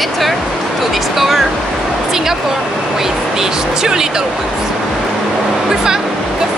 better to discover Singapore with these two little ones. We found the,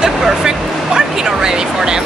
the perfect parking already for them.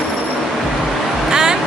And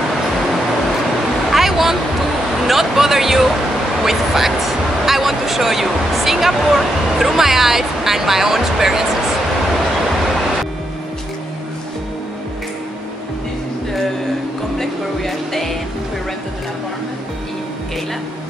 I want to not bother you with facts. I want to show you Singapore through my eyes and my own experiences. This is the complex where we are staying. We rented an apartment in Geylang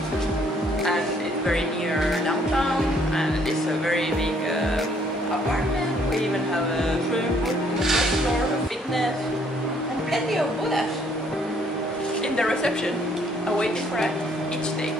and it's very near downtown and it's a very big uh, apartment. We even have a swimming pool, a first a fitness and plenty of Buddhas in the reception awaiting for us each day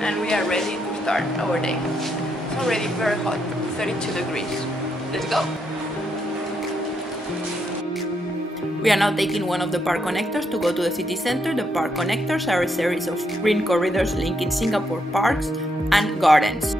and we are ready to start our day. It's already very hot, 32 degrees. Let's go! We are now taking one of the park connectors to go to the city center. The park connectors are a series of green corridors linking Singapore parks and gardens.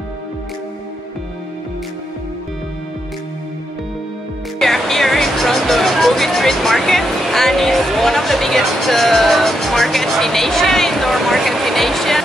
We are here in front of Bugis Street Market and it's one of the biggest uh, markets in Asia, indoor markets in Asia.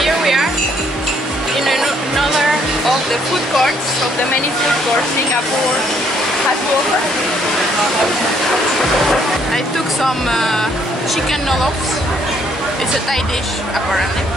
Here we are of the food courts, of the many food courts Singapore has to offer. I took some uh, chicken noodles. It's a Thai dish apparently.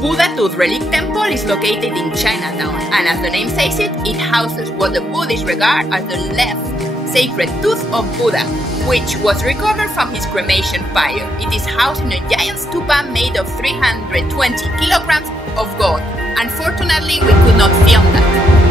Buddha Tooth Relic Temple is located in Chinatown, and as the name says it, it houses what the Buddhists regard as the left sacred tooth of Buddha, which was recovered from his cremation pyre. It is housed in a giant stupa made of 320 kilograms of gold. Unfortunately, we could not film that.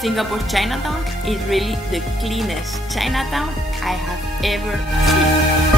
Singapore Chinatown is really the cleanest Chinatown I have ever seen.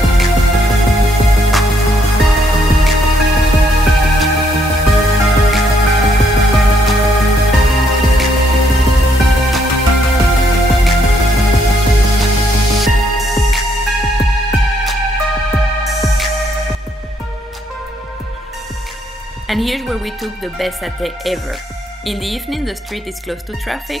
And here's where we took the best satay ever. In the evening, the street is closed to traffic,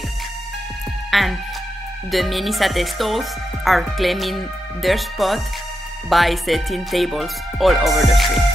and the mini satay stalls are claiming their spot by setting tables all over the street.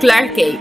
Clarke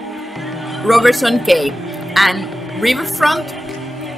Robertson Quay, and Riverfront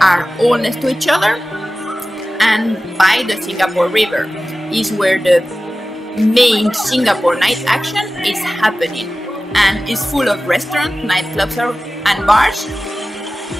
are all next to each other and by the Singapore River is where the main Singapore night action is happening and is full of restaurants, nightclubs and bars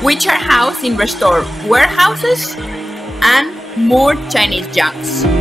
which are housed in restored warehouses and more Chinese junks.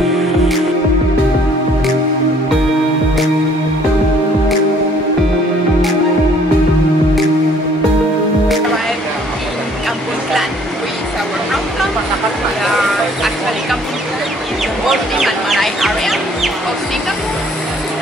Grand Mosque of Singapore,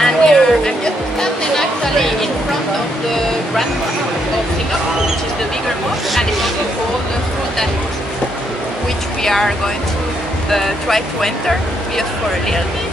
and we are just standing actually in front of the Grand Mosque, which is the bigger mosque, and it's also called the Sultan Mosque, which we are going to uh, try to enter. Just for a little bit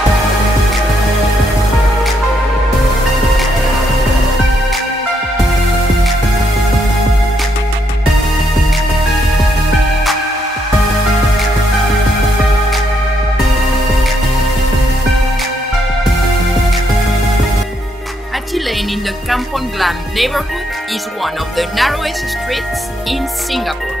in the Kampong Glam neighborhood is one of the narrowest streets in Singapore,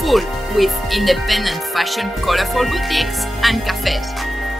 full with independent fashion colorful boutiques and cafes.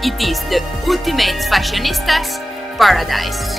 It is the ultimate fashionistas paradise.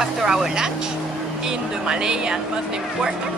After our lunch in the Malay and Muslim quarter,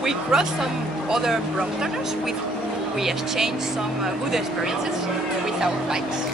we crossed some other Bromptoners with we exchanged some uh, good experiences with our bikes.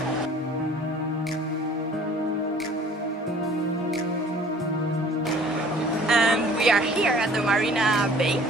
And we are here at the Marina Bay.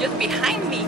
Just behind me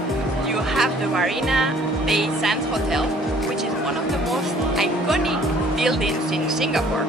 you have the Marina Bay Sands Hotel, which is one of the most iconic buildings in Singapore.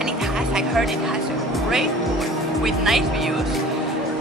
And it has, I heard it has a great pool with nice views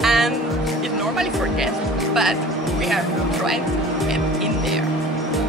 and it's normally for guests, but we trying to in there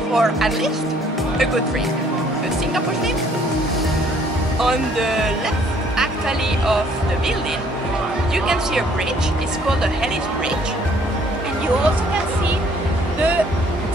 for at least a good drink, The Singapore Sling. On the left, actually, of the building, you can see a bridge. It's called the Helix Bridge, and you also can see the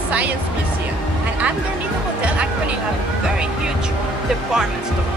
Science Museum. And underneath the hotel, actually, have a very huge department store.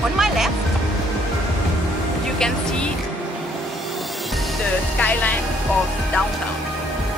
On my left, you can see skyline of downtown,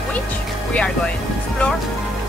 which we are going to explore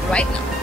right now.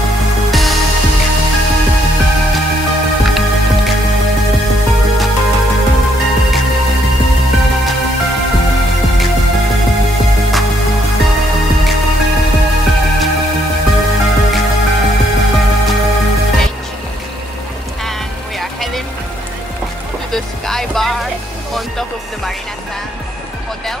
On top of the Marina Sands Hotel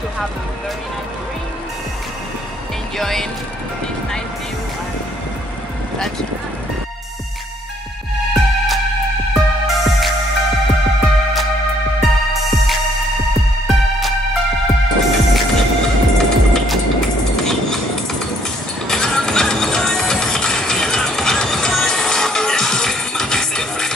to have a very nice drink, enjoying this nice view and sunshine.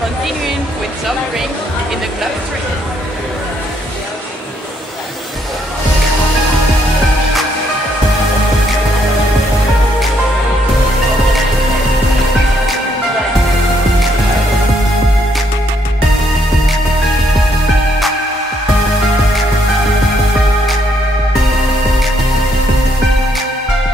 continuing with soft drinks in the club street.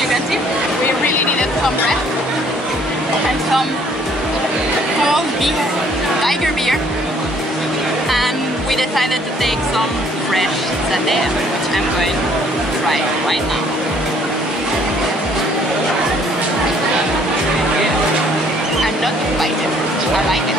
See. We really needed some bread and some cold beef, tiger beer. And we decided to take some fresh satay, which I'm going to try right now. I'm not spicy, I like it.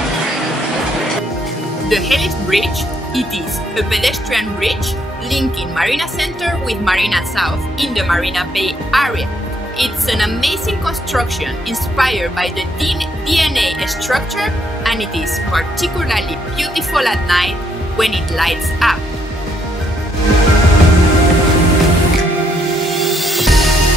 The Helix Bridge, it is a pedestrian bridge linking Marina Center with Marina South in the Marina Bay area. It's an amazing construction inspired by the DNA structure and it is particularly beautiful at night when it lights up.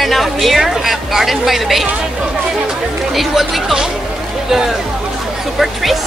Are now here at Gardens by the Bay. It's what we call the super trees.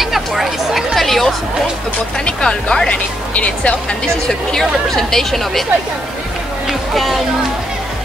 Singapore is actually also a botanical garden in, itself, and this is a pure representation of it. You can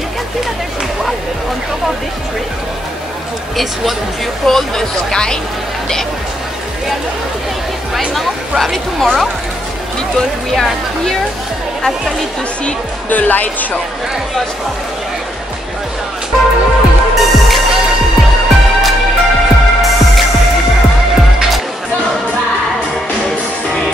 you can see that there's a on top of this tree. It's what you call the sky deck. We are going to take it right now, probably tomorrow, because we are here actually to see the light show.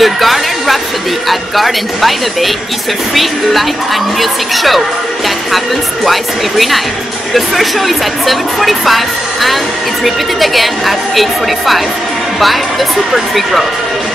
The Garden Rhapsody at Gardens by the Bay is a free light and music show that happens twice every night. The first show is at 7.45 and it's repeated again at 8.45 by the Super Tree Grove.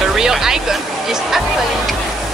The real icon is actually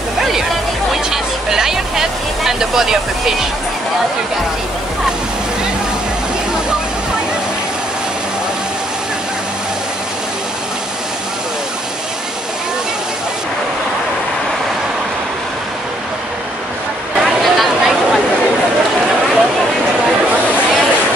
the Merlion, which is a lion head and the body of a fish, as you can see.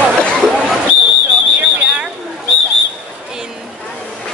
So here we are in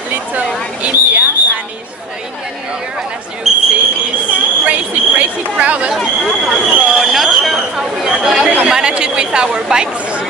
Little India and it's the Indian New Year and as you see it's crazy, crazy crowded. So not sure how we are going to manage it with our bikes,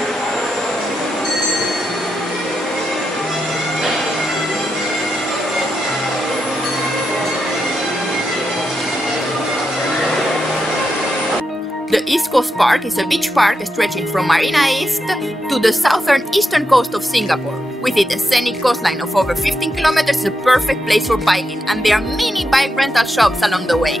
Coast Park is a beach park stretching from Marina East to the southern eastern coast of Singapore. With its scenic coastline of over 15 kilometers, it's a perfect place for biking, and there are many bike rental shops along the way.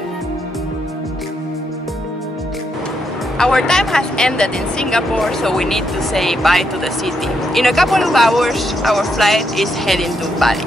Our time has ended in Singapore, so we need to say bye to the city. In a couple of hours, our flight is heading to Bali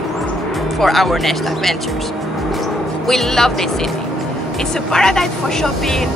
for our next adventures. We love this city. It's a paradise for shopping,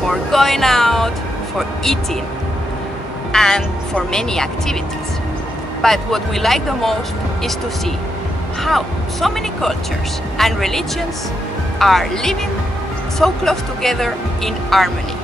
for going out, for eating, and for many activities. But what we like the most is to see how so many cultures and religions are living so close together in harmony.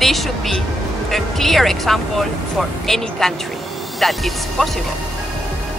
This should be a clear example for any country that it's possible.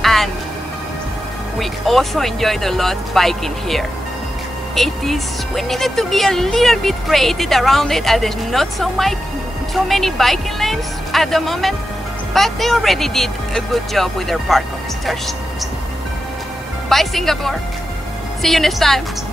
And we also enjoyed a lot biking here. It is, we needed to be a little bit creative around it as there's not so, so many biking lanes at the moment, but they already did a good job with their park officers. Bye Singapore! See you next time!